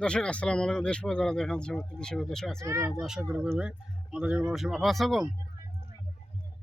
দর্শক আসসালামু আলাইকুম। দেশ যারা দেখান দর্শক দর্শক আমাদের জন্য অবশ্যই আসাকুম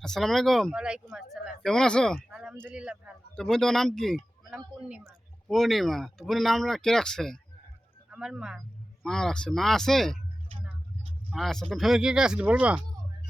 আসসালামু আলাইকুম। ওয়ালাইকুম আসসালাম। কেমন আছো? আলহামদুলিল্লাহ ভালো। তো বোন তোমার নাম কি? নাম পূর্ণিমা। পূর্ণিমা। তো বোনের নাম কে রাখছে? আমার মা। মা রাখছে। মা আছে? আচ্ছা তো ফ্যামিলি কে কে আছে বলবা?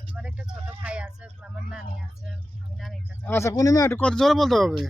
আমার একটা ছোট ভাই আছে আমার নানি আছে আমি নানির কাছে আচ্ছা পূর্ণিমা একটু কত জোরে বলতে হবে?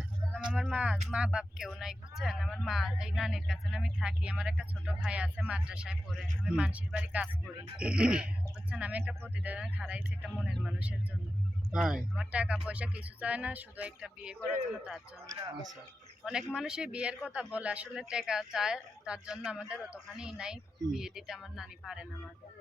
আমার মা মা বাপ কেউ নাই বুঝছেন? আমার মা এই নানির কাছে আমি থাকি আমার একটা ছোট ভাই আছে মাদ্রাসায় পড়ে আমি মানসির বাড়ি কাজ করি বুঝছেন? আমি একটা প্রতিদিন খারাইছি একটা মনের মানুষের জন্য। আমার টাকা পয়সা কিছু চায় না শুধু একটা বিয়ে করার জন্য তার জন্য। আচ্ছা। অনেক মানুষই বিয়ের কথা বলে আসলে টাকা চায় তার জন্য আমাদের অতখানি নাই বিয়ে দিতে আমার নানি পারে না আমাদের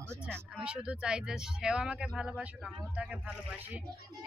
বুঝছেন? আমি শুধু চাই যে সেও আমাকে ভালোবাসুক আমিও তাকে ভালোবাসি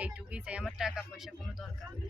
এইটুকুই চাই। আমার টাকা পয়সা কোনো দরকার নেই।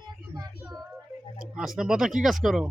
আচ্ছা তো বর্তমান কি কাজ করো?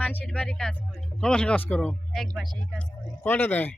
মানুষের বাড়ি কাজ করি। ক মাসে কাজ করো? এক বাসেই কাজ করি। কয়টা দেয়?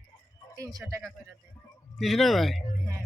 তিনশো টাকা করে দেয়। তিনশো টাকা দেয়? হ্যাঁ।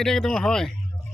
এটা কি তোমার হয়?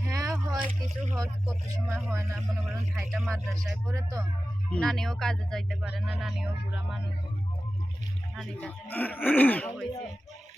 হ্যাঁ হয় কিছু হয় কত সময় হয় না। মনে করেন ভাইটা মাদ্রাসায় পড়ে তো। নানিও কাজে যাইতে পারে না নানিও বুড়া মানুষ। নানির কাছে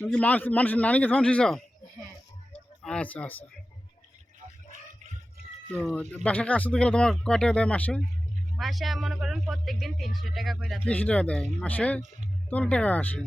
তুমি কি মানুষ মানুষের নানিকে মানুষ হিসাব হ্যাঁ। আচ্ছা আচ্ছা। তো বাসা কাজ করতে গেলে তোমার কয় টাকা দেয় মাসে? মাসে মনে করেন প্রত্যেক দিন তিনশো টাকা করে তিনশো টাকা দেয় মাসে? তো টাকা আসে?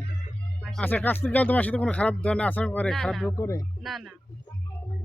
আচ্ছা কাজ করতে গেলে তোমার সাথে কোনো খারাপ ধরনের আচরণ করে খারাপ না। করে? না না।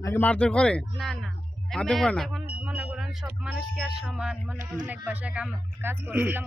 নাকি মারধর করে? না না। মারধর করে না? যখন মনে করেন সব মানুষ কি আর সমান মনে করেন এক বাসায় কাজ করছিলাম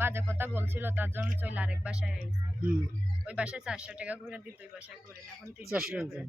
বাজে কথা বলছিল তার জন্য চলে আরেক বাসায় আইছি। হুম। ওই বাসায় চারশো টাকা করে দিত ওই বাসায় করে না এখন চারশো টাকা।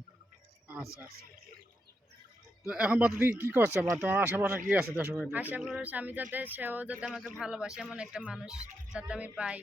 আচ্ছা আচ্ছা। তো এখন তুমি কি করছ? বা তোমার আশেপাশে কি আছে দশ আশা ভরসা আমি যাতে সেও যাতে আমাকে ভালোবাসে এমন একটা মানুষ যাতে আমি পাই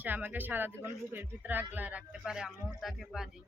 সে আমাকে সারা জীবন বুকের ভিতরে আগলায় রাখতে পারে আমিও তাকে পারি।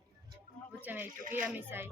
বুঝছেন? এইটুকুই আমি চাই।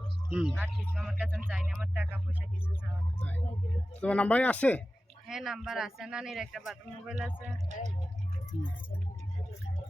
আর কিছু আমার কাছে চাই না আমার টাকা পয়সা কিছু চাওয়া। তোমার নাম্বার আছে? হ্যাঁ নাম্বার আছে নানির একটা বাথরুম মোবাইল আছে।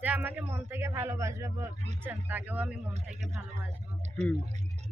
যে আমাকে মন থেকে ভালোবাসবে বুঝছেন? তাকেও আমি মন থেকে ভালোবাসবো। হুম।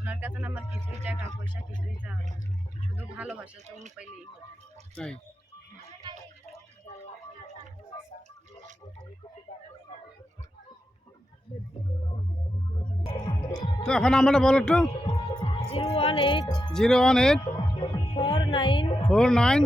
ওনার কাছে আমার কিছুই টাকা পয়সা কিছুই চাওয়া শুধু ভালোবাসা তো পাইলেই হবে। তাই? তো এখন আমরা বলো একটু। Zero one eight zero one eight four nine four nine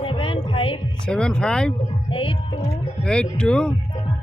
seven five seven five eight two eight two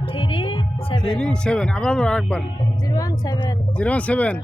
three seven. Three seven আবার আরেকবার। Zero one seven. Zero one seven.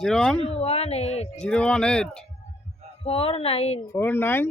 Zero one. One eight. Zero one eight. Four nine. Four. Nine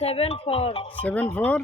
seven four. Seven four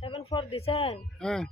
seven four দিছেন? হ্যাঁ।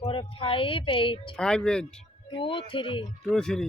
পরে five eight five eight two three two three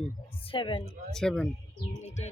seven seven এটাই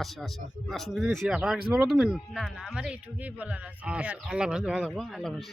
আচ্ছা আচ্ছা। আচ্ছা দিদি আপনার কিছু বলো তুমি? না না আমার এইটুকুই বলার আছে। আচ্ছা আল্লাহ ভালো থাকব আল্লাহ হাফেজ।